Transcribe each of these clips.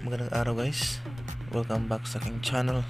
Magandang araw guys. Welcome back sa aking channel.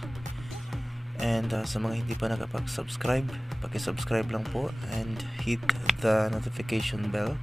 And uh, sa mga hindi pa nakapag-subscribe Paki-subscribe lang po And hit the notification bell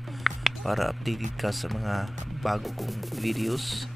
Para updated ka sa mga bago kong videos.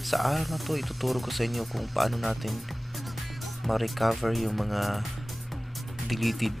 Sa araw na to ituturo ko sa inyo kung paano natin Ma-recover yung mga Deleted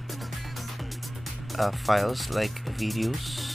uh, Files like videos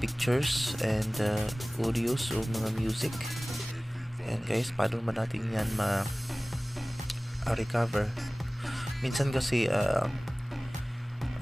pictures and uh, audios o mga music. And guys paano ba natin yan ma uh, recover? Minsan kasi uh,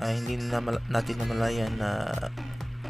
uh, hindi na natin namalayan na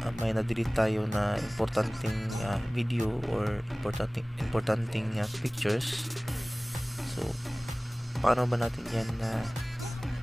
uh, may na-delete tayo na importanteng uh, video or importanteng importanteng uh, pictures. So paano ba natin yan na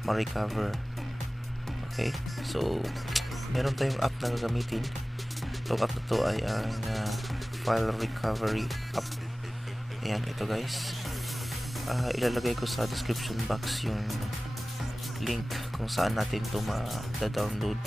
ma-recover? Okay? So meron tayong app na gagamitin app na to ay ang uh, file recovery app. Ayan ito guys. Uh, ilalagay ko sa description box yung link kung saan natin ito ma-download.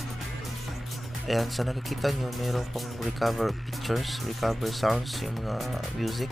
Ayan sa nakikita nyo meron pong recover pictures recover sounds yung mga music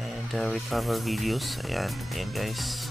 and uh, recover videos. Ayan ayan guys.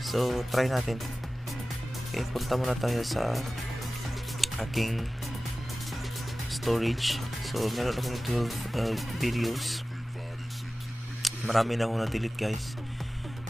So try natin. Okay punta muna tayo sa aking storage. So meron akong 12 uh, videos. Marami na akong na-delete guys.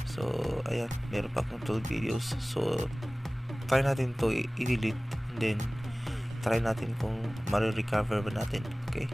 So ayan meron pa akong 12 videos. So try natin to i-delete and then try natin kung ma-recover ba natin okay?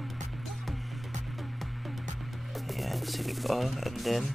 Ayan select all and then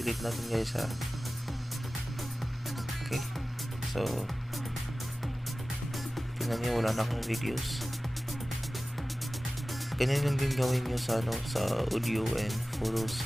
delete natin guys ha? Okay. So tingnan nyo wala na akong videos ganyan lang din gawin nyo sa ano sa audio and photos.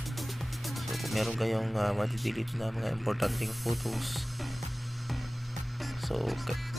So kung meron kayong uh, madidelete na mga importanteng photos. So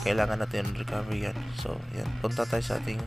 kailangan natin recovery yan. So yan. Punta tayo sa ating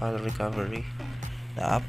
file recovery na app.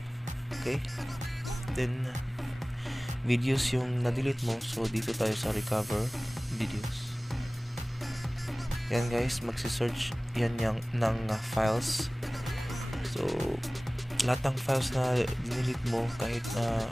Okay? Then videos yung na-delete mo. So dito tayo sa recover videos. Yan guys. Magsi-search yan yung ng uh, files so lahat ng files na delete mo kahit na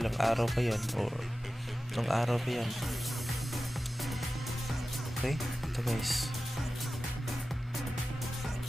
ilang araw pa yan or ilang araw pa yan. Okay? Ito guys.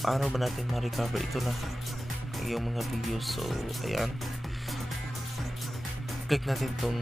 Paano ba natin ma-recover? Ito na yung mga videos. So ayan. Click natin tong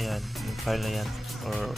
ayan yung file na yan or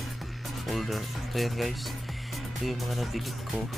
folder. Ito yan guys. Ito yung mga na-delete ko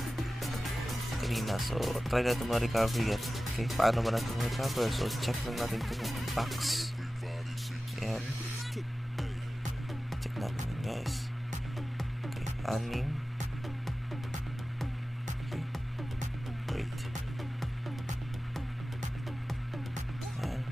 kanina. So try natin ma-recover yan. Okay paano ba natin ma-recover so check lang natin itong box. Ayan check natin yun guys. Okay anim. Okay. Wait. Ayan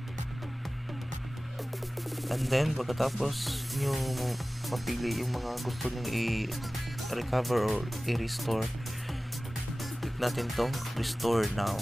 and then pagkatapos nyo mapili yung mga gusto nyo i-recover or i-restore natin tong restore now.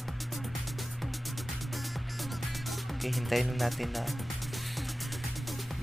Okay hintayin lang natin na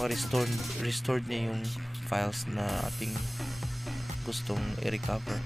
ma-restore restored niya yung files na ating gustong i-recover.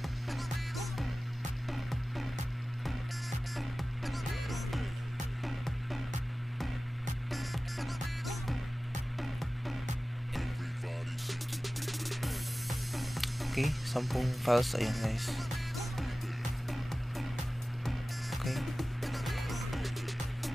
Okay sampung files. Ayan guys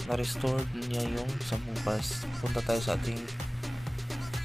na-restored niya yung sampung files punta tayo sa ating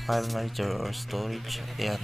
file manager or storage. Ayan.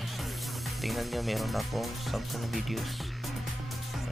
Tingnan nyo meron akong sampung videos.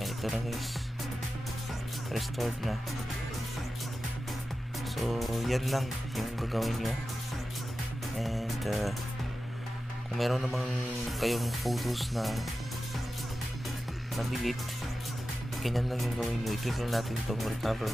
Ayan ito na guys. Restored na. So yan lang yung gagawin nyo and uh, kung meron namang kayong photos na na-delete ganyan lang yung gawin nyo i-click lang natin itong recover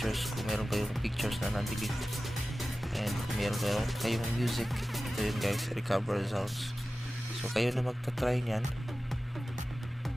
pictures kung meron kayong pictures na na-delete. And kung meron kayong, kayong music. Ito yun guys recover sounds so kayo na magta-try nyan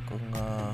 kung uh,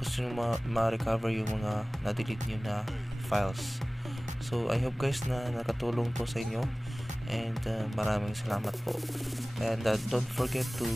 gusto nyo ma-recover ma yung mga na-delete nyo na files. So I hope guys na nakatulong to sa inyo. And uh, maraming salamat po. And uh, don't forget to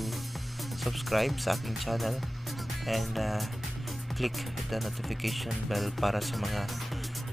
subscribe sa aking channel. And uh, click the notification bell para sa mga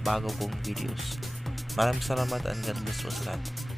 bago kong videos. Maraming salamat and God bless sa lahat.